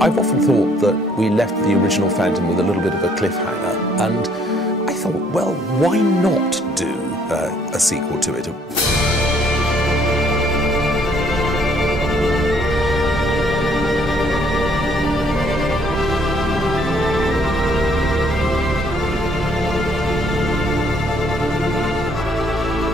I've often thought that we left the original Phantom with a little bit of a cliffhanger, and I thought, well, why not do uh, a sequel to it?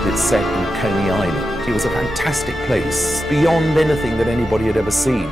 It's set in Coney Island. It was a fantastic place, beyond anything that anybody had ever seen.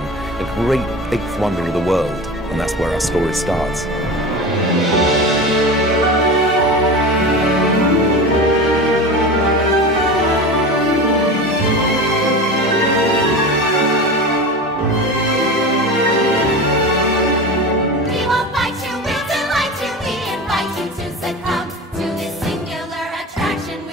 Great eighth wonder of the world, and that's where our story starts.